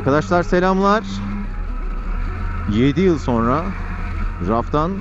Arkadaşlar selamlar. 7 yıl sonra raftan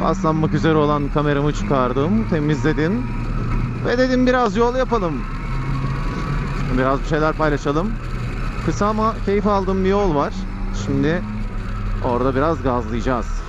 paslanmak üzere olan kameramı çıkardım, temizledim ve dedim biraz yol yapalım. Biraz bir şeyler paylaşalım. Kısa ama keyif aldığım bir yol var. Şimdi orada biraz gazlayacağız.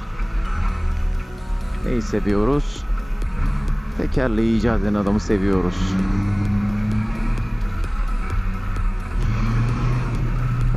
Neyi seviyoruz? Tekerleği icat eden adamı seviyoruz.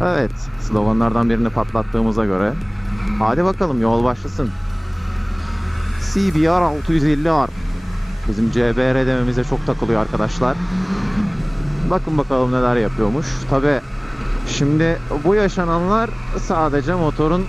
Evet, sloganlardan birini patlattığımıza göre. Hadi bakalım yol başlasın. CBR 650R. Bizim CBR dememize çok takılıyor arkadaşlar. Bakın bakalım neler yapıyormuş. Tabi şimdi bu yaşananlar sadece motorun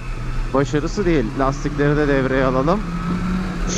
başarısı değil. Lastikleri de devreye alalım.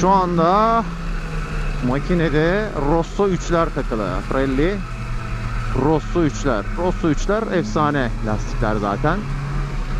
Şu anda makinede Rosso 3'ler takılı. Pirelli Rosso 3'ler. Rosso 3'ler efsane lastikler zaten.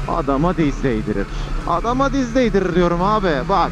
Adama diz değdirir. Adama diz değdirir diyorum abi. Bak.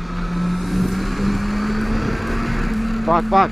Bak bak.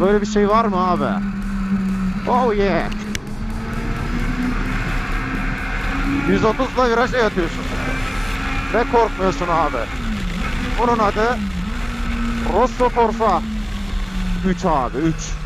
Böyle bir şey var mı abi? Oh yeah. 130'la viraja yatıyorsun. Ve korkmuyorsun abi. Bunun adı Rosso Corsa 3 abi 3.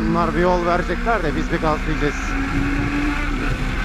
Bunlar bir yol verecekler de biz bir gazlayacağız.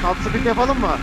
Top speed yapalım mı?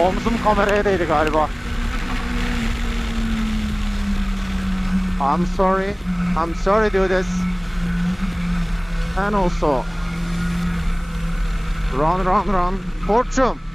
Omzum kameraya değdi galiba. I'm sorry. I'm sorry do this. And also Run run run. Koçum.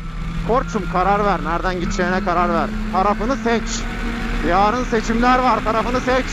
Koçum karar ver. Nereden gideceğine karar ver. Tarafını seç. Yarın seçimler var. Tarafını seç.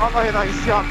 Vallahi da isyan.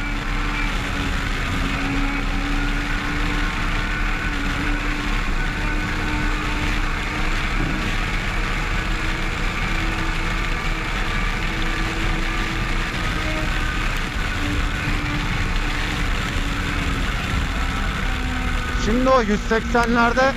Şimdi o 180'lerde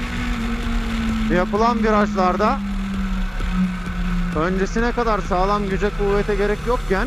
yapılan virajlarda öncesine kadar sağlam güce kuvvete gerek yokken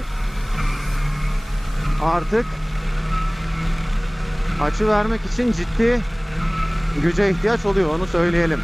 artık açı vermek için ciddi güce ihtiyaç oluyor onu söyleyelim.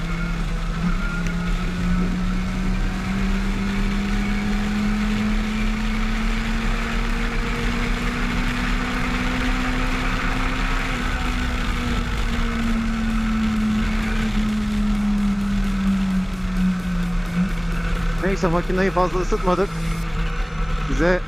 Neyse makineyi fazla ısıtmadık. Bize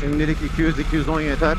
şimdilik 200-210 yeter.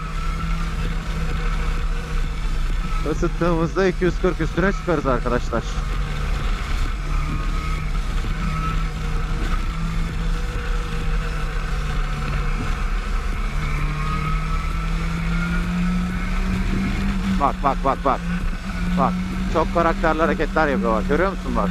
Isıttığımızda 240 üstüne çıkarız arkadaşlar. Bak bak bak bak. Bak çok karakterli hareketler yapıyor bak görüyor musun bak.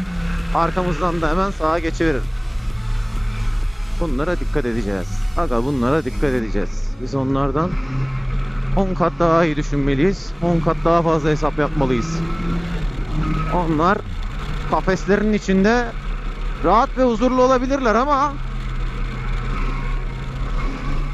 Arkamızdan da hemen sağa geçiverir. Bunlara dikkat edeceğiz. Aga bunlara dikkat edeceğiz. Biz onlardan 10 kat daha iyi düşünmeliyiz. 10 kat daha fazla hesap yapmalıyız. Onlar kafeslerin içinde rahat ve huzurlu olabilirler ama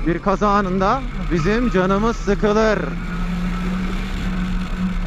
bir kaza anında bizim canımız sıkılır.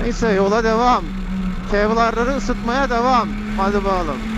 Neyse yola devam. Kevlarları ısıtmaya devam. Hadi bakalım.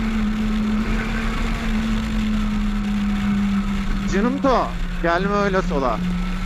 Cınımto. Gelme öyle sola.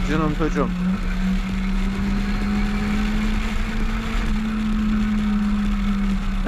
Cınımtocum.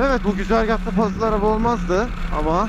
Evet bu güzergahta fazla araba olmazdı ama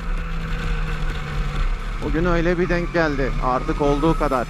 bugün öyle bir denk geldi. Artık olduğu kadar.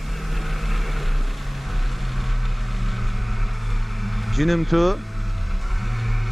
Cınımto.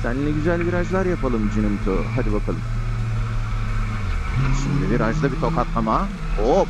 Seninle güzel virajlar yapalım Cınımto. Hadi bakalım. Şimdi virajda bir tokatlama. Hop.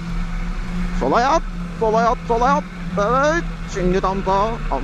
Sola yap. Sola yap. Sola yap. Evet. Şimdi tam sağ. Tam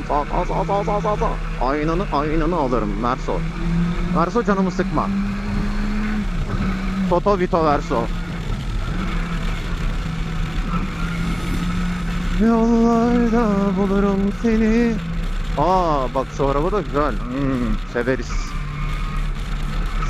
sağ sağ sağ. Aynanı aynanı alırım Verso. Verso canımı sıkma. Toto Vito Verso. Yollarda bulurum seni. Aa bak şu araba da güzel. Hmm, severiz.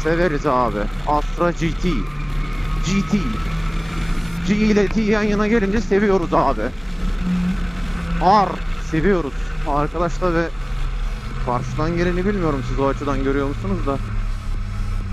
Severiz abi. Astra GT. GT. G ile T yan yana gelince seviyoruz abi. R seviyoruz. Arkadaşlar ve karşıdan geleni bilmiyorum siz o açıdan görüyor musunuz da.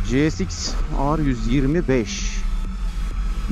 GSX R125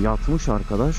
yatmış arkadaş.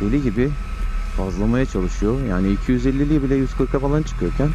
Deli gibi fazlamaya çalışıyor. Yani 250'liği bile 140'a falan çıkıyorken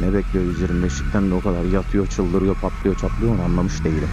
ne bekliyor 125'likten de o kadar yatıyor, çıldırıyor, patlıyor, çatlıyor onu anlamış değilim.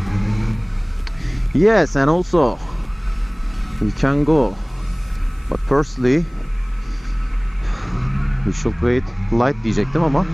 Yes, and also we can go. But firstly we should wait light diyecektim ama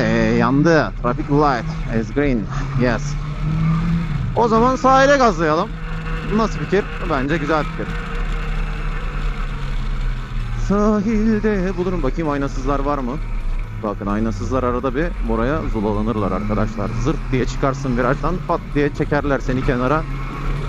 ee, yandı. Traffic light is green. Yes. O zaman sahile gazlayalım. Nasıl fikir? Bence güzel fikir. Sahilde bulurum. Bakayım aynasızlar var mı? Bakın aynasızlar arada bir buraya zulalanırlar arkadaşlar. Zırt diye çıkarsın virajdan pat diye çekerler seni kenara.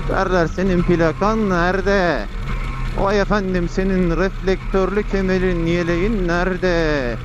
Derler senin plakan nerede? Vay efendim senin reflektörlü kemerin yeleğin nerede?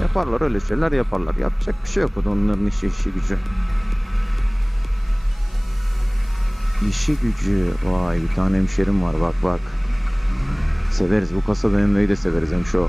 Yaparlar öyle şeyler yaparlar. Yapacak bir şey yok o da onların işi işi gücü. İşi gücü. Vay bir tane hemşerim var bak bak. Severiz bu kasa BMW'yi de severiz hem şu.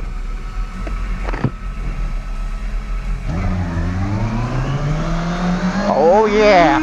Oh yeah.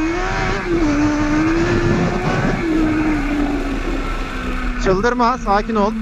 Çıldırma, sakin ol.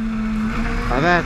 Evet.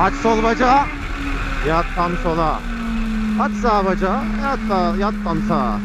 Aç sol bacağı. Yat tam sola. Aç sağ bacağı. Yat, da, yat tam sağa.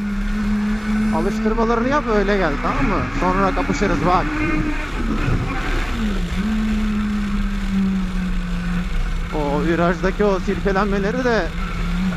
Alıştırmalarını yap öyle gel tamam mı? Sonra kapışırız bak. O virajdaki o silkelenmeleri de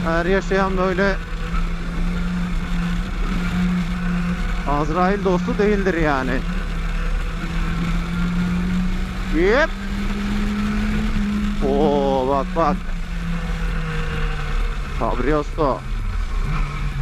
her yaşayan böyle Azrail dostu değildir yani. Yep. Oo bak bak. Cabriosto.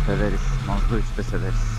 Severiz. Mazda 3'te severiz.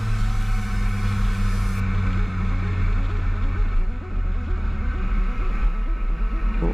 Oo.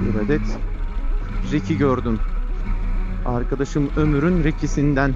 Bir adet Ricky gördüm. Arkadaşım Ömür'ün Ricky'sinden.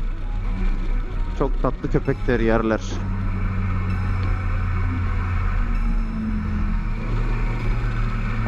Çok tatlı köpekler yerler.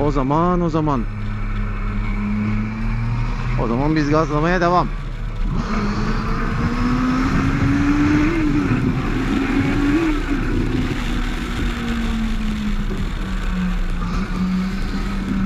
O zaman o zaman. O zaman biz gazlamaya devam.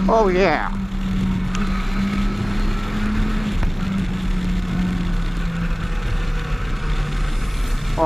Oh yeah.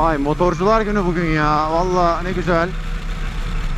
Ay motorcular günü bugün ya. Vallahi ne güzel.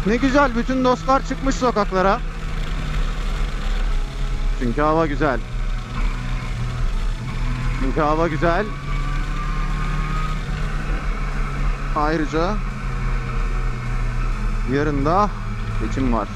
Ne güzel bütün dostlar çıkmış sokaklara. Çünkü hava güzel. Çünkü hava güzel. Ayrıca yarın da seçim var.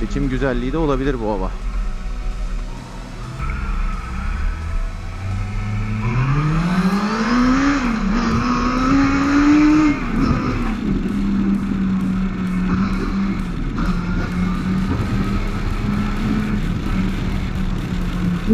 Seçim güzelliği de olabilir bu hava.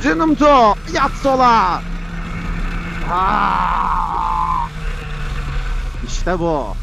Canım to yat sola. Ha! İşte bu.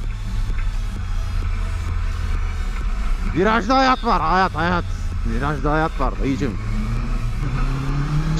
Virajda hayat var. Hayat hayat. Virajda hayat var dayıcım.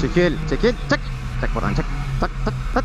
Çekil, çekil, çek. Çek buradan çek. Tak tak tak.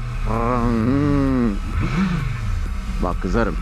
Bak kızarım.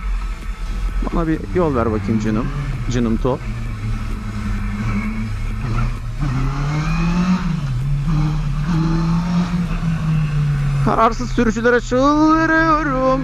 Bana bir yol ver bakayım canım. Canım to. Kararsız sürücülere çıldırıyorum.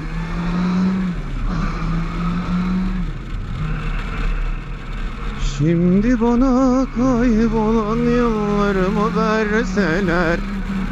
Şimdi bana kaybolan yıllarımı verseler.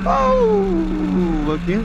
Au, bakayım.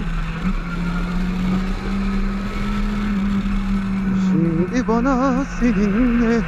Şimdi bana seninle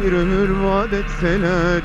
bir ömür vaat etseler.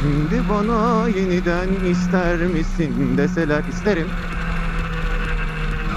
Şimdi bana yeniden ister misin deseler isterim.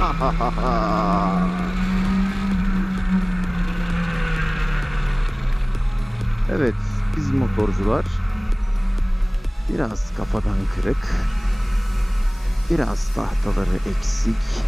Evet, biz motorcular biraz kafadan kırık, biraz tahtaları eksik,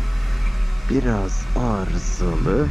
biraz arızalı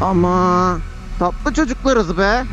ama tatlı çocuklarız be.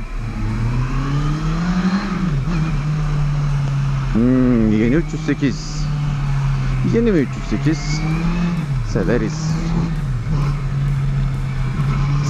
Hmm, yeni 308. Yeni mi 308? Severiz.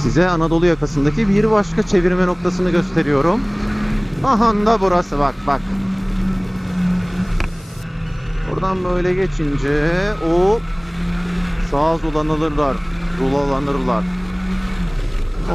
Size Anadolu yakasındaki bir başka çevirme noktasını gösteriyorum. Aha da burası bak bak. Buradan böyle geçince o sağa zulanılırlar. Zulalanırlar.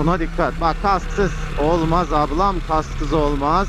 Ona dikkat. Bak kasksız olmaz ablam. Kasksız olmaz.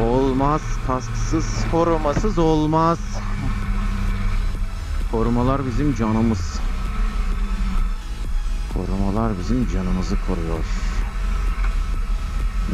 Olmaz. Kasksız, korumasız olmaz. Korumalar bizim canımız. Korumalar bizim canımızı koruyor.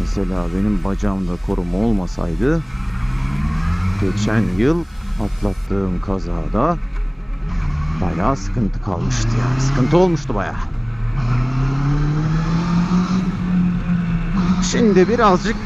Mesela benim bacağımda koruma olmasaydı geçen yıl atlattığım kazada bayağı sıkıntı kalmıştı yani. Sıkıntı olmuştu bayağı. Şimdi birazcık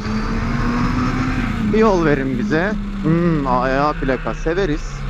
bir yol verin bize. Hmm, AA plaka severiz.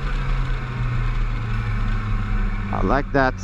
I like that.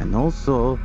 And also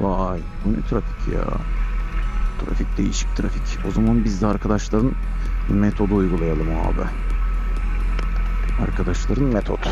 Vay bu ne trafik ya. Trafik değişik trafik. O zaman biz de arkadaşların metodu uygulayalım abi. Arkadaşların metot.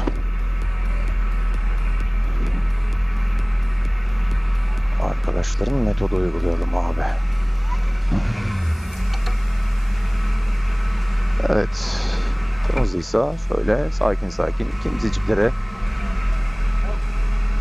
Arkadaşların metodu uygulayalım abi. Evet. Kırmızıysa şöyle sakin sakin kimseciklere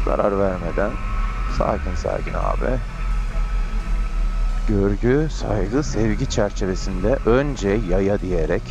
zarar vermeden sakin sakin abi. Görgü, saygı, sevgi çerçevesinde önce yaya diyerek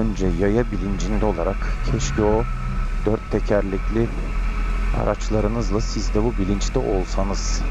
önce yaya bilincinde olarak keşke o dört tekerlekli araçlarınızla siz de bu bilinçte olsanız.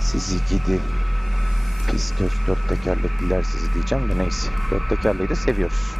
Sizi gidi göz dört tekerlekliler sizi diyeceğim de neyse. Dört tekerleği de seviyoruz.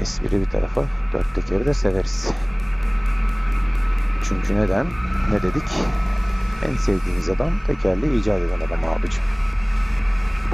Espri bir tarafa dört tekeri de severiz. Çünkü neden? Ne dedik? En sevdiğimiz adam tekerleği icat eden adam abicim.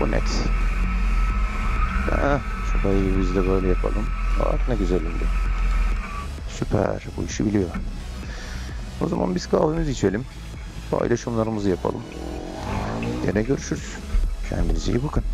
Bu net. Heh, şurayı biz de böyle yapalım. Bak ne güzel oldu. Süper. Bu işi biliyor. O zaman biz kahvemizi içelim. Paylaşımlarımızı yapalım. Gene görüşürüz. Kendinize iyi bakın.